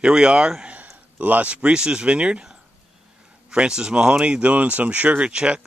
Here we are, Las Brisas Vineyard. Francis Mahoney doing some sugar check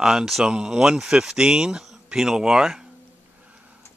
on some 115 Pinot Noir,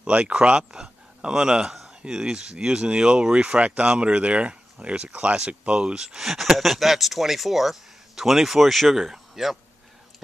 light crop. I'm gonna, he's using the old refractometer there. There's a classic pose. That's, that's 24. 24 sugar. Yep.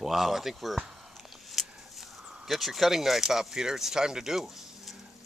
Wow. So I think we're. Get your cutting knife out, Peter. It's time to do.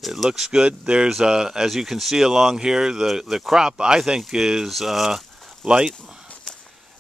It looks good. There's, uh, as you can see along here, the, the crop I think is uh, light.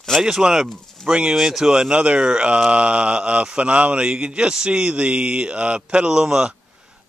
And I just want to bring you into another uh, uh, phenomena. You can just see the uh, Petaluma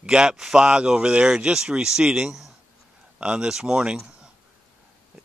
Gap fog over there just receding on this morning.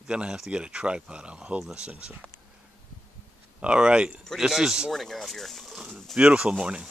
Gonna have to get a tripod. I'm holding this thing so. All right, Pretty this nice is morning out here. beautiful morning.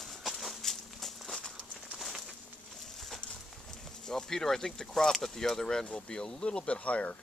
Well, Peter, I think the crop at the other end will be a little bit higher.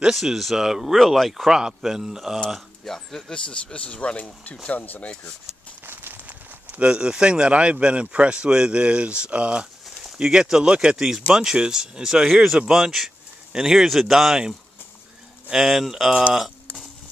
This is a real light crop, and uh, Yeah, th- this is this is running two tons an acre. the the thing that I've been impressed with is uh, you get to look at these bunches. And so here's a bunch, and here's a dime, and uh,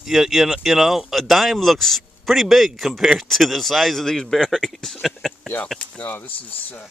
you, you know you know a dime looks pretty big compared to the size of these berries. Yeah. No, this is uh,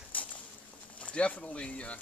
definitely, uh,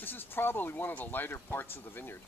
this is probably one of the lighter parts of the vineyard.